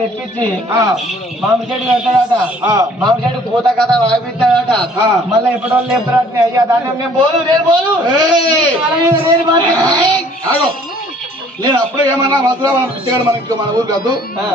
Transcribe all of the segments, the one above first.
తెప్పించి ఆ, మామిడి చెట్టు పెడతాడట ఆ. మామిడి చెట్టు పూత కథ వాగిపిస్తాడట ఆ. మళ్ళీ ఎప్పటి వాళ్ళు లేపుతాడట అయ్యా దాన్ని నేను పోను నేను పోను ఏయ్! నేను అప్పుడే ఏమన్నా మధురా మనం పిచ్చగాడు మన ఇంట్లో మన ఊరు కాదు.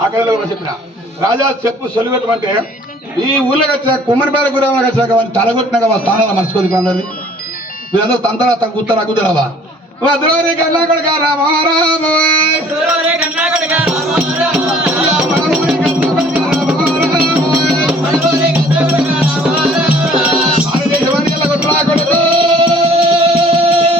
అక్కడ కూడా చెప్పిన. రాజా చెప్పు సొలిగొట్టమంటే ఈ ఊర్లోకి వచ్చాక కుమ్మరిపేట గురాలకు వచ్చాక తలగొట్టినాక వాళ్ళ స్థానాలు మర్చిపోదు అందరినీ. వీళ్ళందరూ తంతరా తన గుత్తరా గుద్దరావా? వద్రోరి కన్నా కొడుక రామా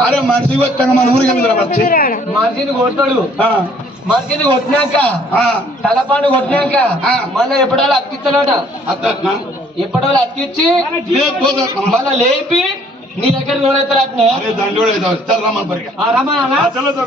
అరే మనిషి వచ్చాక మన ఊరికి మనిషిని కొడతాడు మనిషిని కొట్టినాక తలపాను కొట్టినాక. మళ్ళీ ఎప్పటివాళ్ళు అతికిస్తాడట. ఎప్పటివాళ్ళు అతికిచ్చి మళ్ళీ లేపి నీ దగ్గర అన్న? ఆ, చలో, చలో.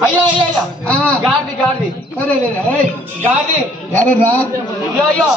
అయ్యో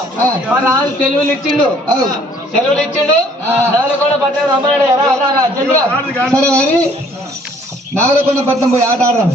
మా రాజు సెలవులు ఇచ్చిండు. సెలవులు ఇచ్చిండు. నాలుగు కూడా పట్టాడు రమ్మన్నాడు. సరే నాగలకొండ పట్నం పోయి ఆట ఆడదాం.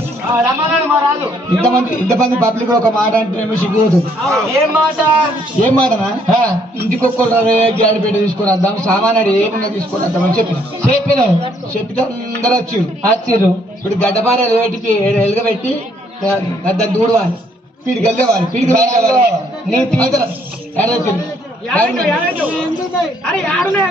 ఇంతమంది ఇంతమంది పబ్లిక్ ఒక మాట అంటే సిగ్గుపోతుంది ఏం మాట? ఏం మాటనా? ఇంటికి ఒక్కరు గాడి పెట్టి తీసుకొని వద్దాం. సామాన్ ఏమున్నా తీసుకొని వద్దాం అని చెప్పిన. చెప్పిన? చెప్పితే అందరూ వచ్చిండు వచ్చిర్రు. ఇప్పుడు గడ్డపార ఎలుగబెట్టి ఎలుగబెట్టి దాన్ని దూడవాలి పీడికి వెళ్దేవాలి పీడికి వెళ్ళేవాలి నీ తీ-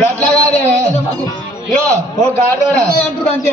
గట్ల కాదే. ఓ అంతే.